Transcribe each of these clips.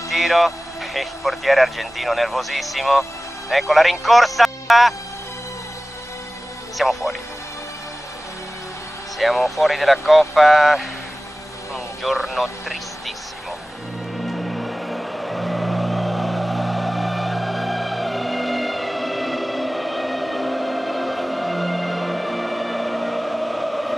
il tiro, il portiere argentino nervosissimo, ecco la rincorsa, siamo fuori. Siamo fuori della Coppa, un giorno tristissimo.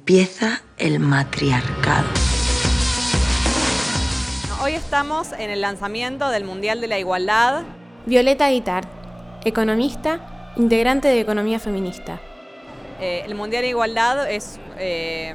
Empieza el matriarcado. Hoy estamos en el lanzamiento del Mundial de la Igualdad. Violeta Guitar, economista, integrante de Economía Feminista. Eh, el Mundial de Igualdad es eh,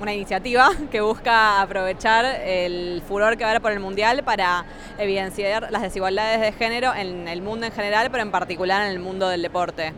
una iniciativa que busca aprovechar el furor que va a haber por el Mundial para evidenciar las desigualdades de género en el mundo en general, pero en particular en el mundo del deporte.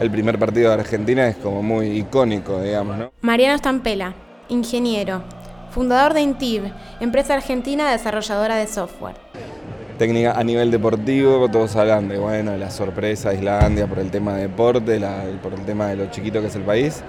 El primer partido de Argentina es como muy icónico, digamos, ¿no? Mariano Stampela, ingeniero, fundador de Intib, empresa argentina desarrolladora de software. Técnica a nivel deportivo, todos hablan de bueno, la sorpresa de Islandia por el tema de deporte, la- por el tema de lo chiquito que es el país,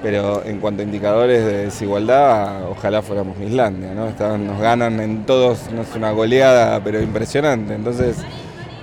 pero en cuanto a indicadores de desigualdad, ojalá fuéramos Islandia, ¿no? Nos ganan en todos, no es una goleada, pero impresionante. Entonces,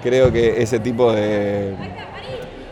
creo que ese tipo de,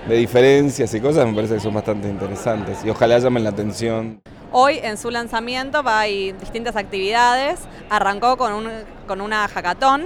de diferencias y cosas me parece que son bastante interesantes y ojalá llamen la atención. Hoy en su lanzamiento va hay distintas actividades. Arrancó con, un- con una hackathon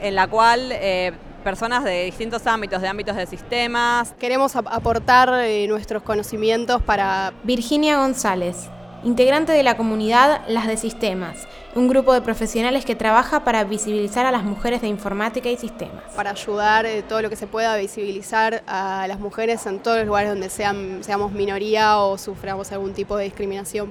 en la cual eh, personas de distintos ámbitos, de ámbitos de sistemas, Queremos ap- aportar eh, nuestros conocimientos para Virginia González, integrante de la comunidad Las de Sistemas, un grupo de profesionales que trabaja para visibilizar a las mujeres de informática y sistemas. para ayudar eh, todo lo que se pueda a visibilizar a las mujeres en todos los lugares donde sean, seamos minoría o suframos algún tipo de discriminación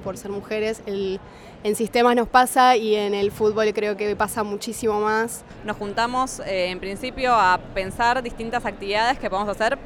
por ser mujeres. El- en sistemas nos pasa y en el fútbol creo que pasa muchísimo más. nos juntamos eh, en principio a pensar distintas actividades que podemos hacer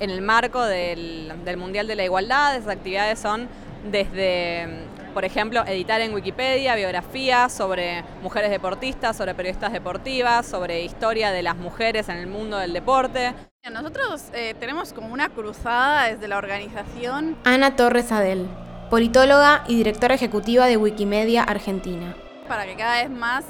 en el marco del, del Mundial de la Igualdad. Esas actividades son desde, por ejemplo, editar en Wikipedia biografías sobre mujeres deportistas, sobre periodistas deportivas, sobre historia de las mujeres en el mundo del deporte. Nosotros eh, tenemos como una cruzada desde la organización Ana Torres Adel, politóloga y directora ejecutiva de Wikimedia Argentina. para que cada vez más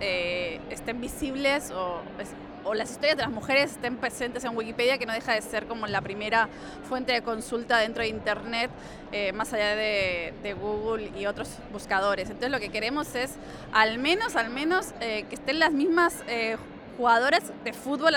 eh, estén visibles o, es- o las historias de las mujeres estén presentes en Wikipedia, que no deja de ser como la primera fuente de consulta dentro de Internet, eh, más allá de, Google y otros buscadores. Entonces lo que queremos es al menos, al menos eh, que estén las mismas eh, jugadoras de fútbol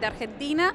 de Argentina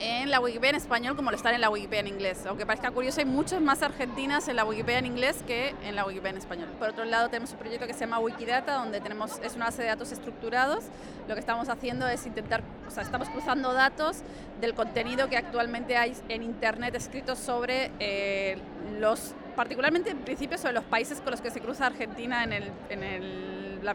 en la Wikipedia en español como lo están en la Wikipedia en inglés. Aunque parezca curioso, hay muchas más argentinas en la Wikipedia en inglés que en la Wikipedia en español. Por otro lado, tenemos un proyecto que se llama Wikidata, donde tenemos, es una base de datos estructurados. Lo que estamos haciendo es intentar, o sea, estamos cruzando datos del contenido que actualmente hay en Internet escrito sobre eh, los, particularmente en principio sobre los países con los que se cruza Argentina en, el, en el- la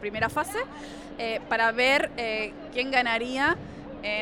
primera fase, eh, para ver eh, quién ganaría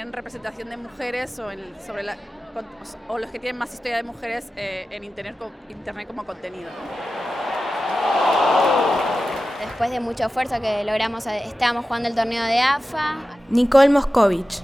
en representación de mujeres o, en- sobre la, o los que tienen más historia de mujeres eh, en internet, internet como contenido. Después de mucho esfuerzo que logramos, eh, estábamos jugando el torneo de AFA. Nicole Moscovich,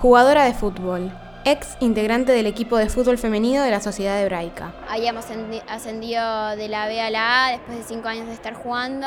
jugadora de fútbol, ex integrante del equipo de fútbol femenino de la Sociedad Hebraica. Habíamos ascendi- ascendido de la B a la A después de cinco años de estar jugando.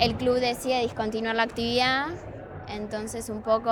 El club decide discontinuar la actividad, entonces un poco,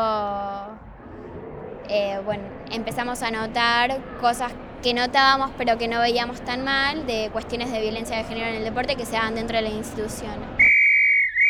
eh, bueno, empezamos a notar cosas que notábamos pero que no veíamos tan mal de cuestiones de violencia de género en el deporte que se daban dentro de la institución.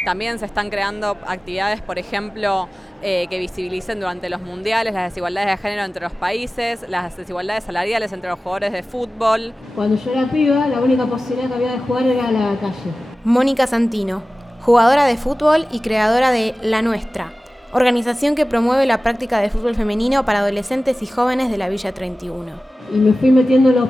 También se están creando actividades, por ejemplo, eh, que visibilicen durante los mundiales las desigualdades de género entre los países, las desigualdades salariales entre los jugadores de fútbol. Cuando yo era piba, la única posibilidad que había de jugar era la calle. Mónica Santino, jugadora de fútbol y creadora de La Nuestra, organización que promueve la práctica de fútbol femenino para adolescentes y jóvenes de la Villa 31. Y me fui metiendo en los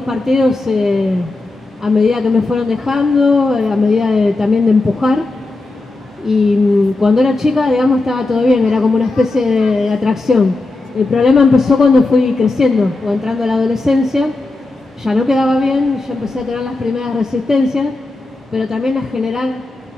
partidos eh, a medida que me fueron dejando, eh, a medida de- también de empujar. Y mm, cuando era chica, digamos, estaba todo bien, era como una especie de atracción. El problema empezó cuando fui creciendo o entrando a la adolescencia. Ya no quedaba bien, yo empecé a tener las primeras resistencias, pero también a generar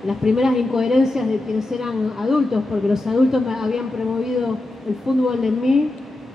las primeras incoherencias de quienes eran adultos, porque los adultos habían promovido el fútbol en mí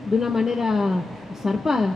de una manera zarpada.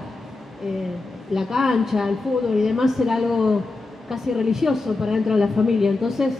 Eh, la cancha, el fútbol y demás era algo casi religioso para dentro de la familia. Entonces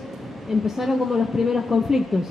empezaron como los primeros conflictos.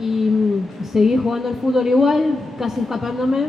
Y mm, seguí jugando al fútbol igual, casi escapándome.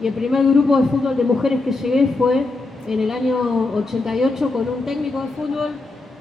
Y el primer grupo de fútbol de mujeres que llegué fue en el año 88 con un técnico de fútbol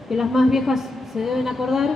que las más viejas se deben acordar,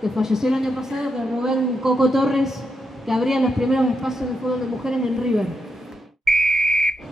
que falleció el año pasado, que Rubén Coco Torres, que abría los primeros espacios de fútbol de mujeres en River.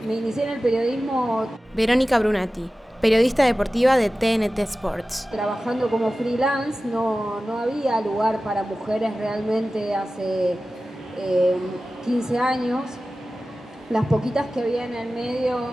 Me inicié en el periodismo. Verónica Brunati, periodista deportiva de TNT Sports. Trabajando como freelance, no, no había lugar para mujeres realmente hace 15 eh, años. Las poquitas que había en el medio,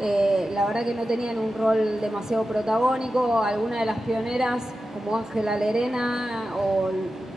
eh, la verdad que no tenían un rol demasiado protagónico. Algunas de las pioneras, como Ángela Lerena o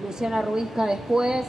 Luciana Rubisca después,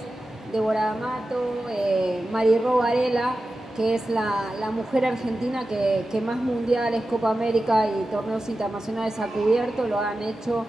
Débora D'Amato, eh, Mari Varela, que es la, mujer argentina que, más mundiales, Copa América y torneos internacionales ha cubierto, lo han hecho,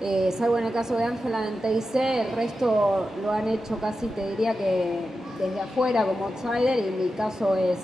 eh, salvo en el caso de Ángela en TIC, el resto lo han hecho casi, te diría que desde afuera como outsider y mi caso es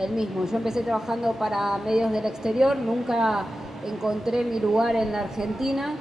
el mismo. Yo empecé trabajando para medios del exterior, nunca encontré mi lugar en la Argentina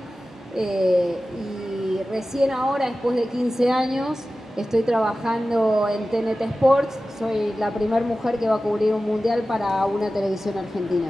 eh, y recién ahora, después de 15 años, Estoy trabajando en TNT Sports, soy la primera mujer que va a cubrir un mundial para una televisión argentina.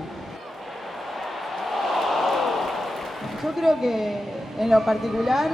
Yo creo que en lo particular,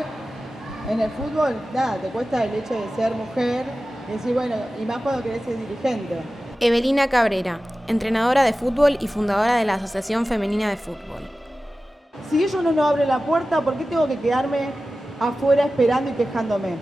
en el fútbol, nada, te cuesta el hecho de ser mujer y decir, bueno, y más cuando querés ser dirigente. Evelina Cabrera, entrenadora de fútbol y fundadora de la Asociación Femenina de Fútbol. Si ellos no nos abren la puerta, ¿por qué tengo que quedarme afuera esperando y quejándome?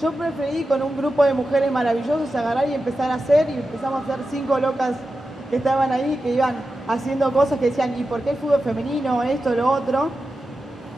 Yo preferí con un grupo de mujeres maravillosos agarrar y empezar a hacer y empezamos a hacer cinco locas que estaban ahí, que iban haciendo cosas que decían, ¿y por qué el fútbol femenino, esto, lo otro?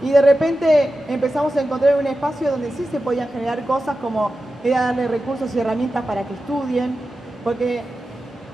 Y de repente empezamos a encontrar un espacio donde sí se podían generar cosas como era darle recursos y herramientas para que estudien, porque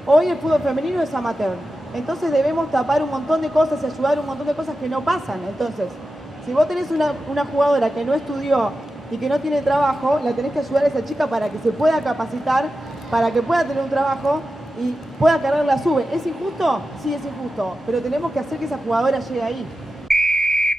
hoy el fútbol femenino es amateur, entonces debemos tapar un montón de cosas y ayudar un montón de cosas que no pasan. Entonces, si vos tenés una, una jugadora que no estudió y que no tiene trabajo, la tenés que ayudar a esa chica para que se pueda capacitar, para que pueda tener un trabajo y pueda cargar la sube. ¿Es injusto? Sí, es injusto, pero tenemos que hacer que esa jugadora llegue ahí.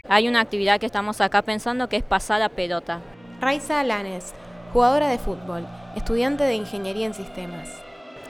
Hay una actividad que estamos acá pensando que es pasar a pelota. Raiza Alanes, jugadora de fútbol, estudiante de Ingeniería en Sistemas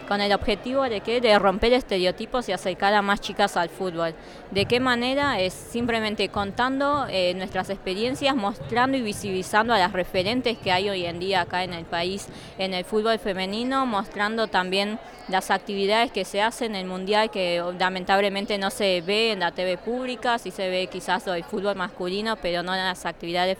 con el objetivo de que de romper estereotipos y acercar a más chicas al fútbol. ¿De qué manera? Es simplemente contando eh, nuestras experiencias, mostrando y visibilizando a las referentes que hay hoy en día acá en el país en el fútbol femenino, mostrando también las actividades que se hacen en el mundial que lamentablemente no se ve en la TV pública, sí se ve quizás el fútbol masculino, pero no en las actividades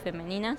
femeninas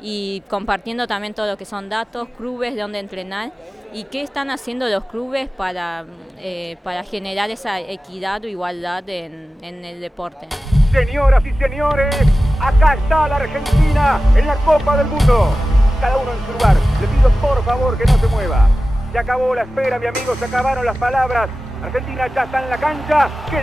y compartiendo también todo lo que son datos, clubes, de dónde entrenar y qué están haciendo los clubes para, eh, para generar esa equidad o igualdad en, en el deporte. Señoras y señores, acá está la Argentina en la Copa del Mundo. Cada uno en su lugar. Le pido por favor que no se mueva. Se acabó la espera, mi amigo, se acabaron las palabras. Argentina ya está en la cancha. Qué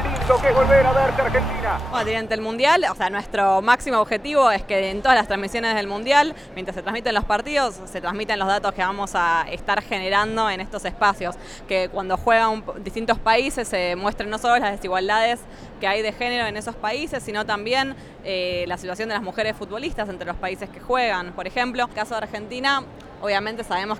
lindo que es volver a verte Argentina. durante el Mundial, o sea, nuestro máximo objetivo es que en todas las transmisiones del Mundial, mientras se transmiten los partidos, se transmiten los datos que vamos a estar generando en estos espacios. Que cuando juegan distintos países se muestren no solo las desigualdades que hay de género en esos países, sino también eh, la situación de las mujeres futbolistas entre los países que juegan. Por ejemplo, en el caso de Argentina, obviamente sabemos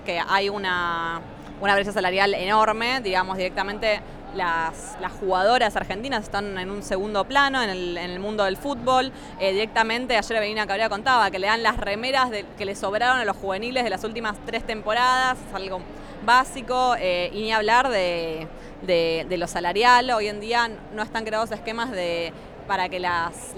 que hay una una brecha salarial enorme, digamos, directamente las, jugadoras argentinas están en un segundo plano en el, mundo del fútbol. Eh, directamente, ayer Benina Cabrera contaba que le dan las remeras que le sobraron a los juveniles de las últimas tres temporadas, es algo básico, eh, y ni hablar de, de, lo salarial. Hoy en día no están creados esquemas de, para que las,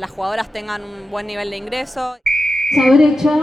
jugadoras tengan un buen nivel de ingreso. Esa brecha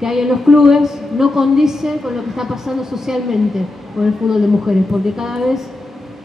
que hay en los clubes no condice con lo que está pasando socialmente con el fútbol de mujeres, porque cada vez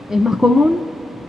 es más común,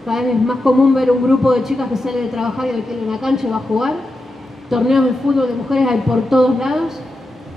cada vez es más común ver un grupo de chicas que sale de trabajar y alquila una cancha y va a jugar. Torneos de fútbol de mujeres hay por todos lados.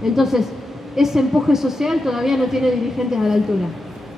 Entonces, ese empuje social todavía no tiene dirigentes a la altura.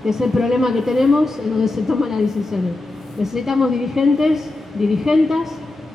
Es el problema que tenemos en donde se toman las decisiones. Necesitamos dirigentes, dirigentas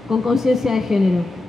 con conciencia de género.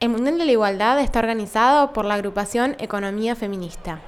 El Mundial de la Igualdad está organizado por la agrupación Economía Feminista.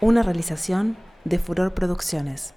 Una realización de Furor Producciones.